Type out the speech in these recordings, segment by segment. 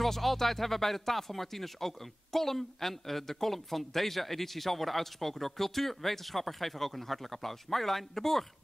zoals altijd hebben we bij de Tafel Martinez ook een column. En uh, de column van deze editie zal worden uitgesproken door cultuurwetenschapper. Geef er ook een hartelijk applaus. Marjolein de Boer.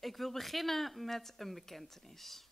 Ik wil beginnen met een bekentenis.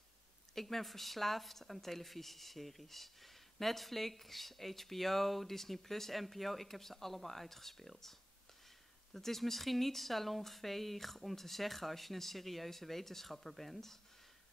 Ik ben verslaafd aan televisieseries. Netflix, HBO, Disney NPO, ik heb ze allemaal uitgespeeld. Dat is misschien niet salonveeg om te zeggen als je een serieuze wetenschapper bent,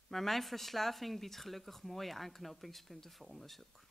maar mijn verslaving biedt gelukkig mooie aanknopingspunten voor onderzoek.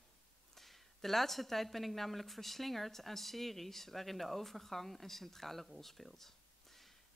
De laatste tijd ben ik namelijk verslingerd aan series waarin de overgang een centrale rol speelt.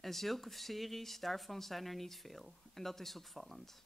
En zulke series, daarvan zijn er niet veel. En dat is opvallend.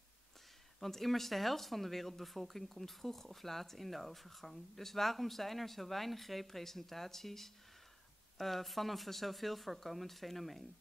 Want immers de helft van de wereldbevolking komt vroeg of laat in de overgang. Dus waarom zijn er zo weinig representaties uh, van een zoveel voorkomend fenomeen?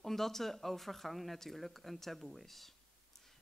Omdat de overgang natuurlijk een taboe is.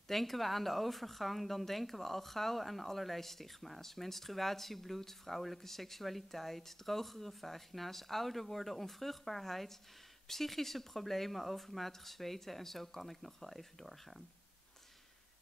Denken we aan de overgang, dan denken we al gauw aan allerlei stigma's. Menstruatiebloed, vrouwelijke seksualiteit, drogere vagina's, ouder worden, onvruchtbaarheid, psychische problemen, overmatig zweten en zo kan ik nog wel even doorgaan.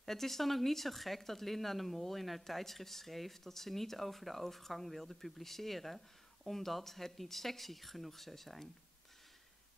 Het is dan ook niet zo gek dat Linda de Mol in haar tijdschrift schreef dat ze niet over de overgang wilde publiceren, omdat het niet sexy genoeg zou zijn.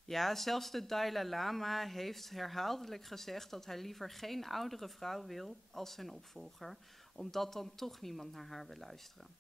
Ja, zelfs de Dalai Lama heeft herhaaldelijk gezegd dat hij liever geen oudere vrouw wil als zijn opvolger, omdat dan toch niemand naar haar wil luisteren.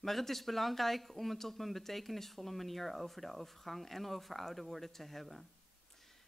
Maar het is belangrijk om het op een betekenisvolle manier over de overgang en over ouder worden te hebben.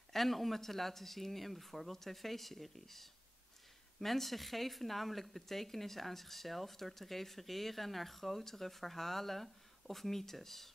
En om het te laten zien in bijvoorbeeld tv-series. Mensen geven namelijk betekenis aan zichzelf door te refereren naar grotere verhalen of mythes.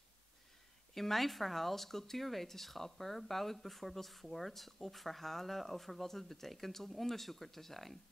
In mijn verhaal als cultuurwetenschapper bouw ik bijvoorbeeld voort op verhalen over wat het betekent om onderzoeker te zijn.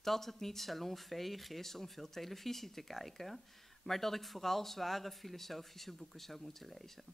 Dat het niet salonveeg is om veel televisie te kijken, maar dat ik vooral zware filosofische boeken zou moeten lezen.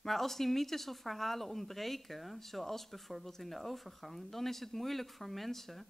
Maar als die mythes of verhalen ontbreken, zoals bijvoorbeeld in de overgang, dan is het moeilijk voor mensen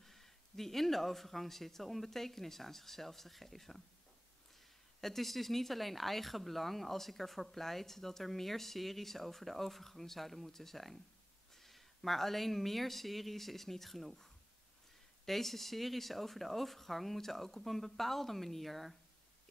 die in de overgang zitten om betekenis aan zichzelf te geven. Het is dus niet alleen eigen belang als ik ervoor pleit dat er meer series over de overgang zouden moeten zijn. Maar alleen meer series is niet genoeg. Deze series over de overgang moeten ook op een bepaalde manier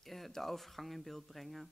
eh, de overgang in beeld brengen.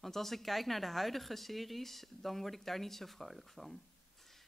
Want als ik kijk naar de huidige series, dan word ik daar niet zo vrolijk van.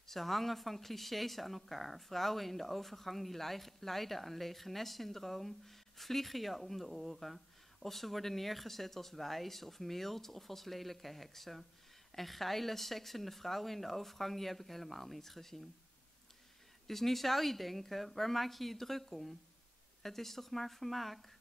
Ze hangen van clichés aan elkaar. Vrouwen in de overgang die lijden aan Legenes-syndroom, vliegen je om de oren. Of ze worden neergezet als wijs of mild of als lelijke heksen. En geile, seksende vrouwen in de overgang, die heb ik helemaal niet gezien. Dus nu zou je denken, waar maak je je druk om? Het is toch maar vermaak?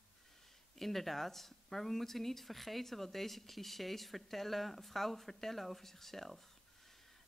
Inderdaad, maar we moeten niet vergeten wat deze clichés vertellen, vrouwen vertellen over zichzelf.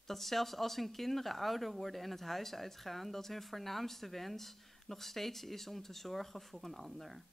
Dat zelfs als hun kinderen ouder worden en het huis uitgaan, dat hun voornaamste wens nog steeds is om te zorgen voor een ander.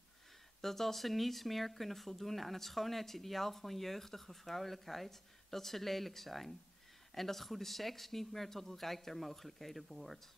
Dat als ze niets meer kunnen voldoen aan het schoonheidsideaal van jeugdige vrouwelijkheid, dat ze lelijk zijn. En dat goede seks niet meer tot het rijk der mogelijkheden behoort.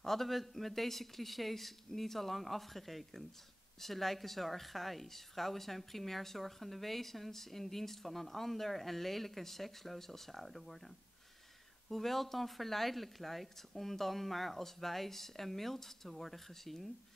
Hadden we met deze clichés niet al lang afgerekend? Ze lijken zo archaïs. Vrouwen zijn primair zorgende wezens in dienst van een ander en lelijk en seksloos als ze ouder worden. Hoewel het dan verleidelijk lijkt om dan maar als wijs en mild te worden gezien,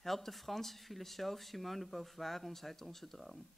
helpt de Franse filosoof Simone de Beauvoir ons uit onze droom.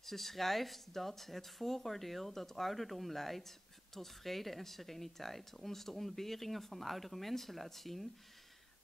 Ze schrijft dat het vooroordeel dat ouderdom leidt tot vrede en sereniteit ons de ontberingen van oudere mensen laat zien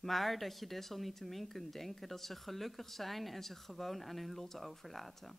maar dat je desalniettemin kunt denken dat ze gelukkig zijn en zich gewoon aan hun lot overlaten.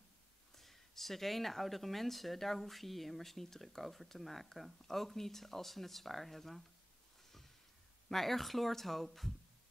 Serene oudere mensen, daar hoef je je immers niet druk over te maken, ook niet als ze het zwaar hebben. Maar er gloort hoop,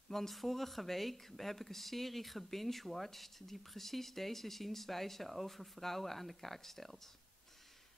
want vorige week heb ik een serie gebingewatcht die precies deze zienswijze over vrouwen aan de kaak stelt.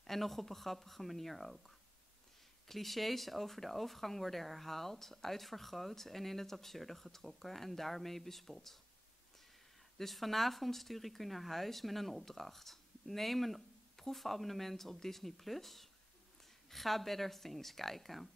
En nog op een grappige manier ook. Clichés over de overgang worden herhaald, uitvergroot en in het absurde getrokken en daarmee bespot. Dus vanavond stuur ik u naar huis met een opdracht. Neem een proefabonnement op Disney Plus. Ga Better Things kijken.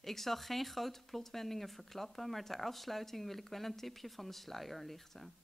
Ik zal geen grote plotwendingen verklappen, maar ter afsluiting wil ik wel een tipje van de sluier lichten.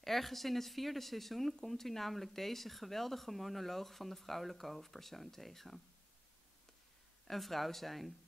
Ergens in het vierde seizoen komt u namelijk deze geweldige monoloog van de vrouwelijke hoofdpersoon tegen een vrouw zijn.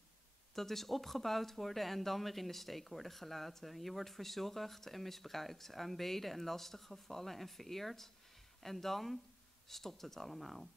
Dat is opgebouwd worden en dan weer in de steek worden gelaten. Je wordt verzorgd en misbruikt, aanbeden en lastiggevallen en vereerd. En dan stopt het allemaal.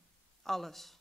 Alles.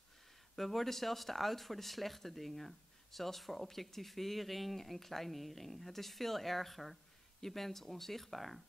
We worden zelfs te oud voor de slechte dingen, zoals voor objectivering en kleinering. Het is veel erger. Je bent onzichtbaar.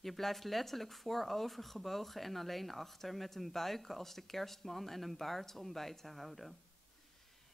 Je blijft letterlijk voorovergebogen en alleen achter, met een buiken als de kerstman en een baard om bij te houden.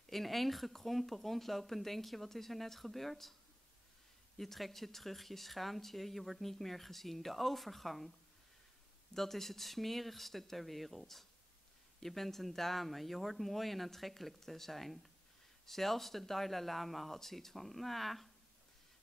In één gekrompen rondlopen denk je, wat is er net gebeurd? Je trekt je terug, je schaamt je, je wordt niet meer gezien. De overgang, dat is het smerigste ter wereld. Je bent een dame, je hoort mooi en aantrekkelijk te zijn. Zelfs de Dalai Lama had zoiets van, nou,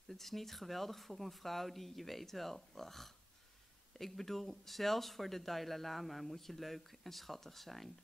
dit is niet geweldig voor een vrouw die, je weet wel, ach. Ik bedoel, zelfs voor de Dalai Lama moet je leuk en schattig zijn.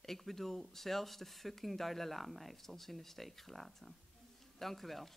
Ik bedoel, zelfs de fucking Dalai Lama heeft ons in de steek gelaten. Dank u wel.